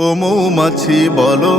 ও মৌমাছি, বলো,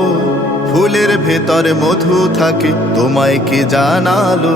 ফুলের ভেতরে মধু থাকে, তোমায় কে জানালো?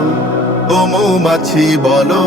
ও মৌমাছি, বলো,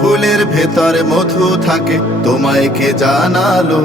ফুলের ভেতরে মধু থাকে, তোমায় কে জানালো?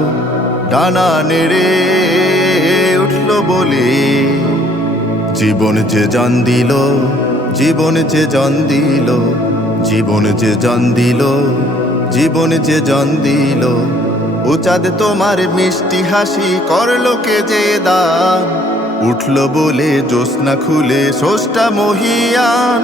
ডানা নেড়ে উঠল বলে, জীবন যে জন দিল, জীবন যে জন দিল, জীবন যে জন দিল, জীবন যে জন দিল। ও চাঁদ তোমার মিষ্টি হাসি করল কে যে দান। উঠল বলে জ্যোৎস্না খুলে সোষ্টা মহিয়ান।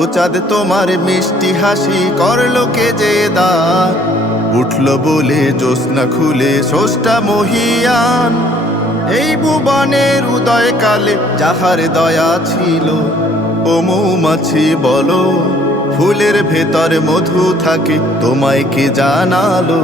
ও চাঁদ তোমার মিষ্টি হাসি করল কে যে দান। উঠল বলে জ্যোৎস্না খুলে সোষ্টা মহিয়ান। এই ভুবনের উদয় কালে যাহার দয়া ছিল, ও মৌমাছি বলো, ফুলের ভেতরে মধু থাকে, তোমায় কে জানালো?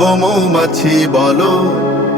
ও মৌমাছি, বলো,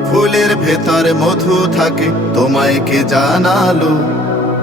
ফুলের ভেতরে মধু থাকে, তোমায় কে জানালো?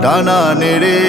ডানা নেড়ে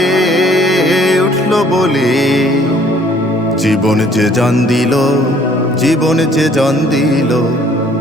উঠল বলে, জীবন যে জন দিল, জীবন যে জন দিল,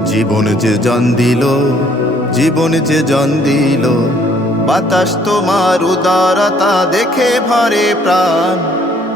জীবন যে জন দিল, জীবন যে জন দিল। বাতাস তোমার উদারতা দেখে ভরে প্রাণ,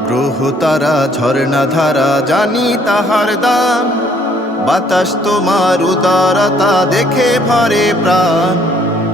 গ্রহ তারা ঝর্ণা ধারা জানি তাহার দাম। বাতাস তোমার উদারতা দেখে ভরে প্রাণ।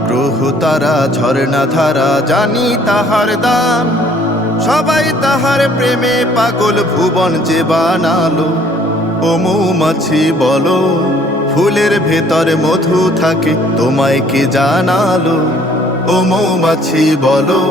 গ্রহ তারা ঝর্ণা ধারা জানি তাহার দাম সবাই তাহার প্রেমে পাগল ভুবন যে বানালো। ও মৌমাছি বলো, ফুলের ভেতরে মধু থাকে তোমায় কে জানালো? ও মৌমাছি বলো,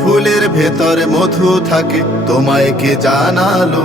ফুলের ভেতরে মধু থাকে তোমায় কে জানালো?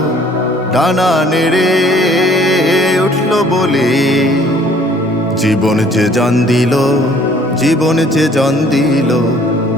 ডানা নেড়ে উঠল বলে, জীবন যে জান দিল, জীবন যে জান দিল,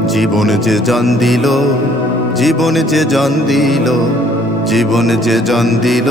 জীবন যে জান দিল, জীবন যে জান দিল, জীবন যে জান দিল,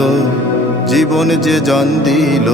জীবন যে জান দিল।